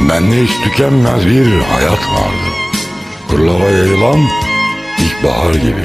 Bende hiç tükenmez bir hayat vardı. Kırlara yayılan ilkbahar gibi.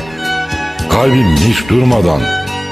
Kalbim hiç durmadan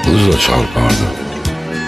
hızla çarpardı.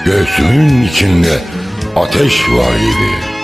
Göğsümün içinde ateş var gibi.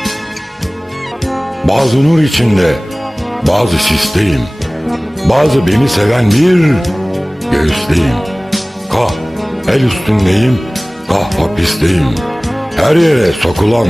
Bazı nur içinde, bazı sisteyim. Bazı beni seven bir göğüsteyim. Kah el üstündeyim, kah hapisteyim. Her yere sokulan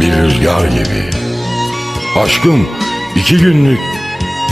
bir rüzgar gibi. Aşkım iki günlük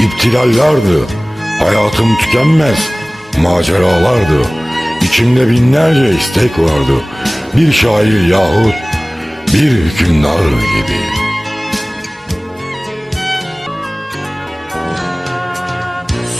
iptilallardı. Hayatım tükenmez maceralardı. İçimde binlerce istek vardı. Bir şair yahut bir hükümdar gibi.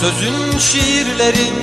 Sözün şiirlerin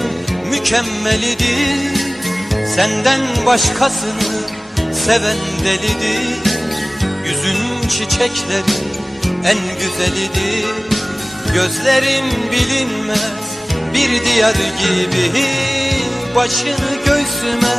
mükemmelidir Senden başkasını seven delidir Yüzün çiçeklerin en güzelidir. Gözlerin bilinmez bir diyar gibi Başını göğsüme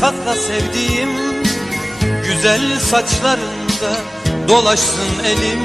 sakla sevdiğim Güzel saçlarında dolaşsın elim.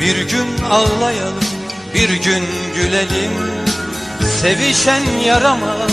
Bir gün ağlayalım, bir gün gülelim. Sevişen yaramaz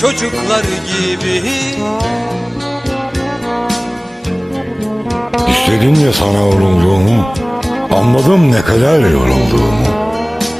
çocuklar gibi. İstedin ya sana yorulduğumu Anladım ne kadar yorulduğumu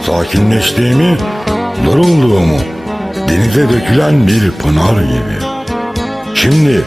Sakinleştiğimi Durulduğumu Denize dökülen bir pınar gibi. Şimdi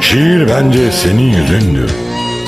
Şiir bence senin yüzündür.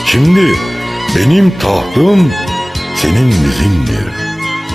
Şimdi Benim tahtım Senin dizindir.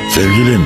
Sevgilim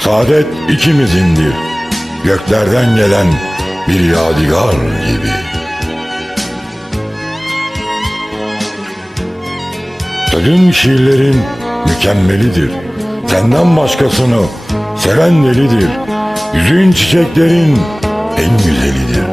Saadet ikimizindir. Göklerden gelen Bir yadigar gibi Sözün şiirlerin mükemmelidir. Senden başkasını seven delidir. Yüzün çiçeklerin en güzelidir.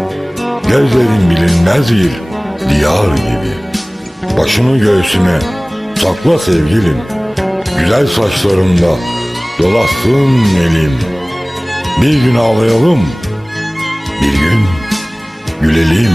Gözlerin bilinmez bir diyar gibi. Başını göğsüme sakla sevgilim. Güzel saçlarında dolaşsın elim. Bir gün ağlayalım, bir gün gülelim.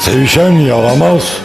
Sevişen yaramaz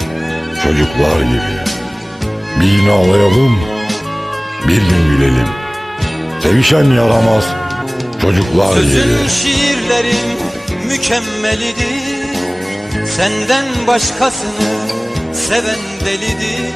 çocuklar gibi. Bir gün ağlayalım, bir gün gülelim. Sevişen yaramaz çocuklar gibi. Sözün şiirlerin mükemmelidir Senden başkasını seven delidir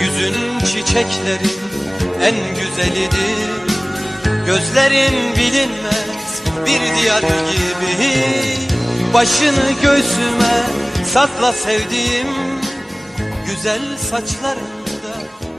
Yüzün çiçeklerin en güzelidir Gözlerin bilinmez bir diyar gibi Başını göğsüme sakla sevdiğim Güzel saçlarında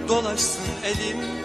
dolaşsın elim